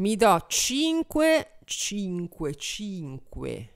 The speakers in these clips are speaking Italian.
mi do 5, 5, 5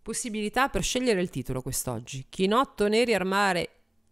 possibilità per scegliere il titolo quest'oggi. Chinotto neri armare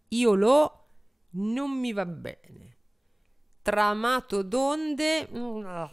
io lo non mi va bene. Tramato d'onde mm,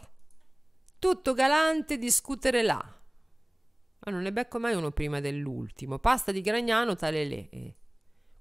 tutto galante discutere là. Ma non ne becco mai uno prima dell'ultimo. Pasta di Gragnano tale le.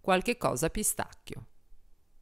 Qualche cosa pistacchio.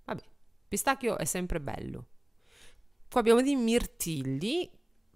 Vabbè, pistacchio è sempre bello. Qua abbiamo dei mirtilli,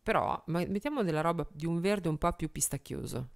però mettiamo della roba di un verde un po' più pistacchioso.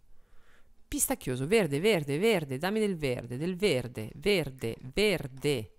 Pistacchioso, verde, verde, verde, dammi del verde, del verde, verde, verde.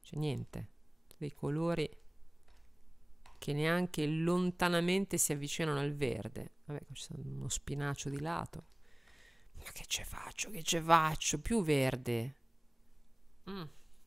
C'è niente. Dei colori che neanche lontanamente si avvicinano al verde. Vabbè, c'è uno spinacio di lato. Ma che ce faccio? Che ce faccio? Più verde. Mm.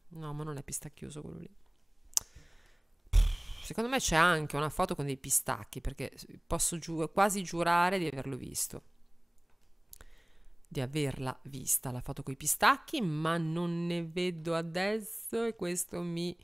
No, ma non è pistacchioso quello lì. Secondo me c'è anche una foto con dei pistacchi, perché posso giu- quasi giurare di averlo visto. Di averla vista la foto con i pistacchi, ma non ne vedo adesso e questo mi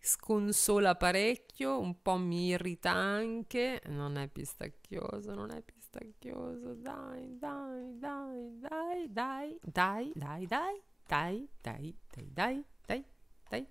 sconsola parecchio, un po' mi irrita anche, non è pistacchioso, non è pistacchioso, dai, dai, dai, dai, dai, dai, dai, dai, dai, dai, dai, dai, dai, dai,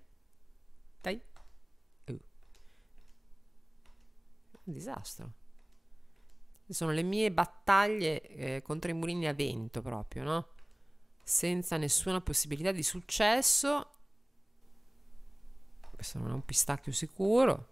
dai. Un disastro. Sono le mie battaglie eh, contro i mulini a vento proprio, no? Senza nessuna possibilità di successo questo non è un pistacchio sicuro.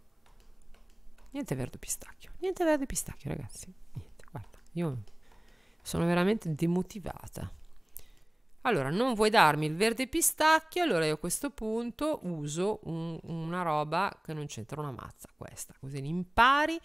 Niente verde pistacchio. Niente verde pistacchio, ragazzi. Niente, guarda, io sono veramente demotivata. Allora, non vuoi darmi il verde pistacchio, allora io a questo punto uso un, una roba che non c'entra una mazza, questa, così impari.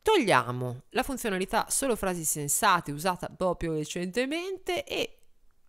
Togliamo la funzionalità solo frasi sensate usata proprio recentemente e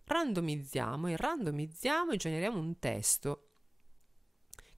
randomizziamo e randomizziamo e generiamo un testo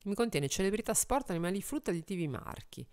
che mi contiene celebrità sport, animali frutta, additivi marchi.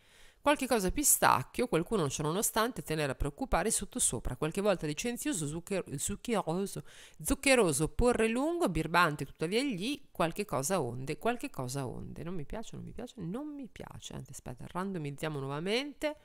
Qualche cosa pistacchio, qualcuno ciononostante tenere a preoccupare sottosopra, qualche volta licenzioso, zuccher- zuccheroso, zuccheroso, porre lungo, birbante tuttavia gli, qualche cosa onde, qualche cosa onde. Non mi piace, non mi piace, non mi piace. Anzi, aspetta, randomizziamo nuovamente.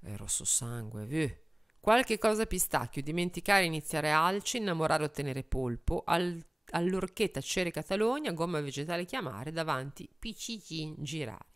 È rosso sangue, eh. Qualche cosa pistacchio, dimenticare, iniziare alci, innamorare, ottenere polpo, al allorché tacere Catalogna, gomma vegetale chiamare, davanti PCG girare.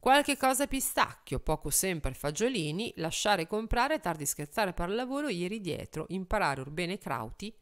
Qualche cosa pistacchio, poco sempre fagiolini, lasciare comprare, tardi scherzare per lavoro, ieri dietro, imparare urbene crauti,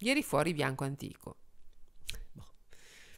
ieri fuori bianco antico. Boh.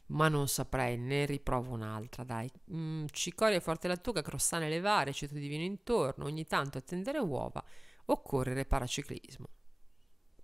Ma non saprei, ne riprovo un'altra, dai. Mm, cicoria forte lattuga, crossane levare, ceto di vino intorno, ogni tanto attendere uova o correre paraciclismo.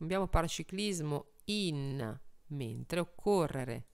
Abbiamo paraciclismo in mentre occorrere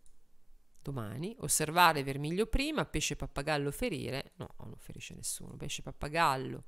domani osservare vermiglio prima, pesce pappagallo ferire, no, non ferisce nessuno, pesce pappagallo.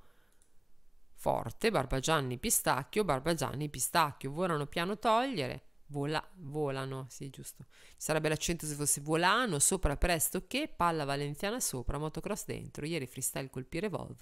Forte, barbagianni pistacchio, barbagianni pistacchio, volano piano togliere, vola, volano, sì giusto, sarebbe l'accento se fosse volano, sopra presto che, palla valenziana sopra, motocross dentro, ieri freestyle colpire Vov,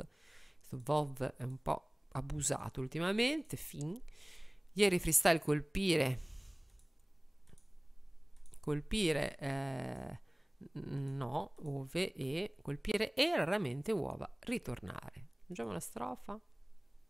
questo Vov è un po' abusato ultimamente, fin, ieri freestyle colpire colpire eh, no, ove e colpire e raramente uova, ritornare. Aggiungiamo la strofa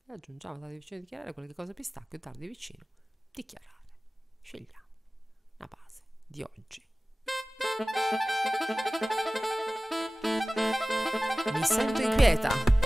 e aggiungiamo tardi vicino dichiarare qualche cosa pistacchio, tardi vicino dichiarare. Scegliamo la base di oggi. Mi sento inquieta.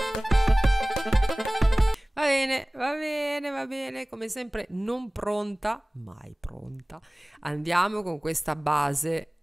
Bene, va bene, va bene, come sempre non pronta, mai pronta. Andiamo con questa base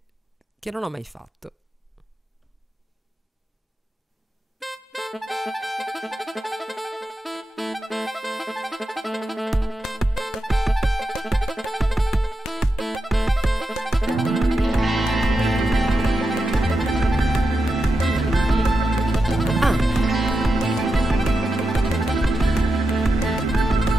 che non ho mai fatto.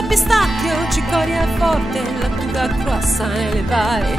Rosa pistacchio, cicoria forte, lattuga crossa nelle varie.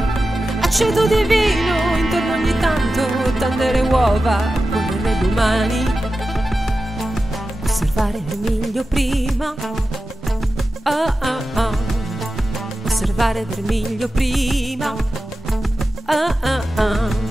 Aceto di vino, intorno ogni tanto, tandere uova, come domani. Osservare il miglio prima. Ah ah ah. Osservare vermiglio prima. Ah ah ah.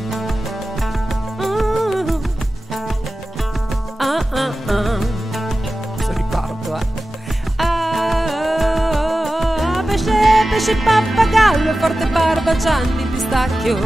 Pesce pappagallo, forte barba Gianni pistacchio.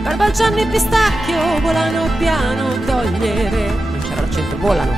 Barba Gianni pistacchio, volano piano, togliere. Non c'era l'accento, volano.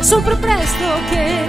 Sopra presto che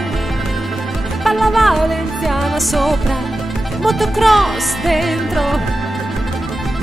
palla valenziana sopra, motocross dentro.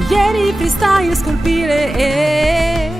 Ieri freestyle scolpire e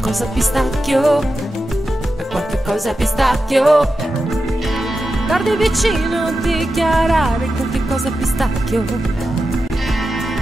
Qualcosa a pistacchio a pistacchio. Guardi vicino, dichiarare qualche cosa a pistacchio.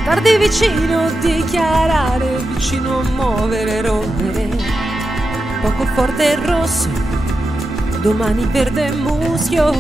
Guardi vicino, dichiarare Vicino, muovere, rompere. Poco forte e rosso Domani verde muschio.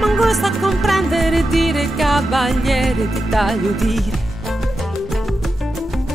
Non gusta a comprendere dire cavaliere di taglio dire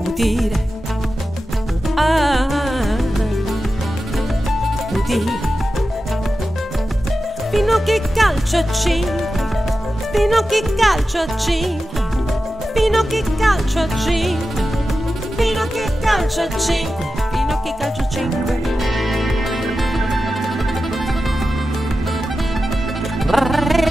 udire udire fino che calcio a cinque fino che calcio a cinque fino che calcio a cinque fino che calcio a cinque fino che calcio a cinque